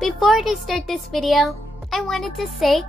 Before I start this video, I wanted to say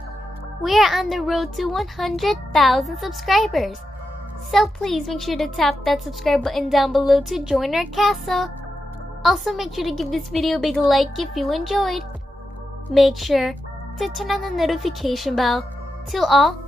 we are on the road to 100,000 subscribers. So please make sure to tap that subscribe button down below to join our castle. Also make sure to give this video a big like if you enjoyed. Make sure to turn on the notification bell to all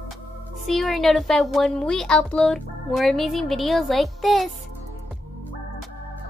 so you are notified when we upload more amazing videos like this.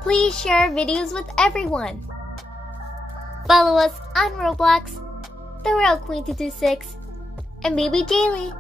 Please share our videos with everyone. Follow us on Roblox, The Real Queen 226, and Baby Jaylee,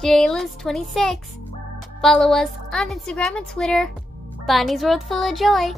Jaylizz26. Follow us on Instagram and Twitter, Vannie's World Full of Joy.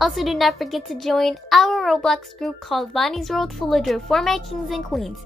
Also, do not forget to join our Roblox group called Vannie's World Full of Joy for my kings and queens.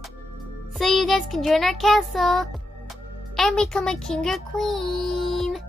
So you guys can join our castle and become a king or queen.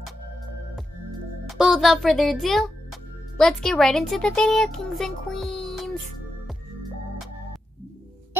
But without further ado, let's get right into the video, kings and queens.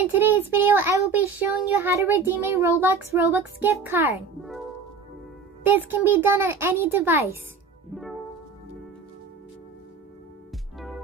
In today's video, I will be showing you how to redeem a Roblox Robux gift card. This can be done on any device.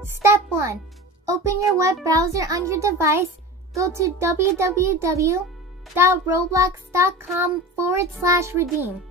Step 1. Open your web browser on your device. Go to www.roblox.com forward slash redeem.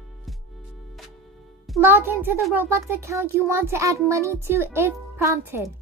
Log into the Roblox account you want to add money to if prompted.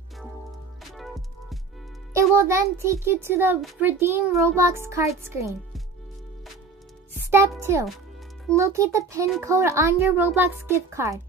It will then take you to the Redeem Roblox card screen. Step 2. Locate the PIN code on your Roblox gift card.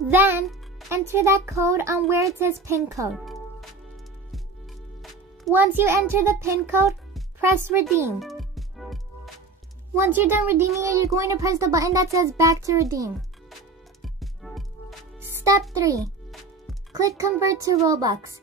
Then, enter that code on where it says PIN code. Once you enter the PIN code, press redeem. Once you're done redeeming it, you're going to press the button that says back to redeem. Step 3. Click convert to Robux.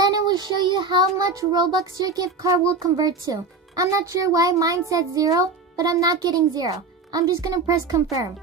Then it will show you how much Robux your gift card will convert to. I'm not sure why mine said zero, but I'm not getting zero. I'm just gonna press confirm.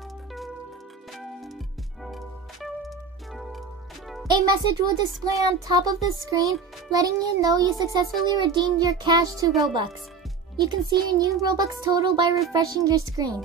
A message will display on top of the screen letting you know you successfully redeemed your cash to Robux. You can see your new Robux total by refreshing your screen.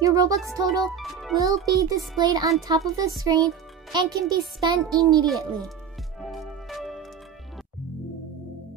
Your Robux total will be displayed on top of the screen and can be spent immediately.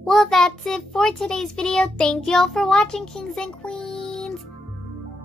Well, that's it for today's video. Thank you all for watching, kings and queens.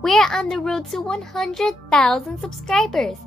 We're on the road to 100,000 subscribers.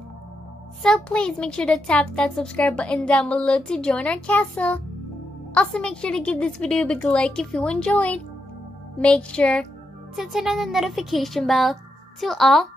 So please make sure to tap that subscribe button down below to join our castle. Also make sure to give this video a big like if you enjoyed. Make sure to turn on the notification bell to all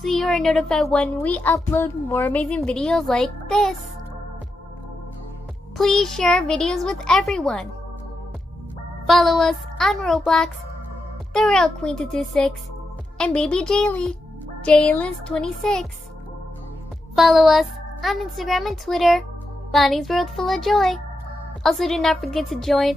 so you are notified when we upload more amazing videos like this. Please share our videos with everyone. Follow us on Roblox, The Real Queen 226, and Baby Jaylee, Jaylizz26. Follow us on Instagram and Twitter, Vannie's World Full of Joy. Also, do not forget to join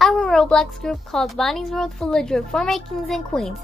our Roblox group called Vannie's World Full of Joy for my kings and queens.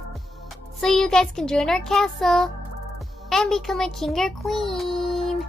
So you guys can join our castle and become a king or queen.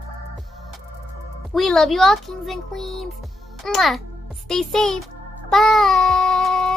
We love you all, kings and queens. Mwah. Stay safe. Bye.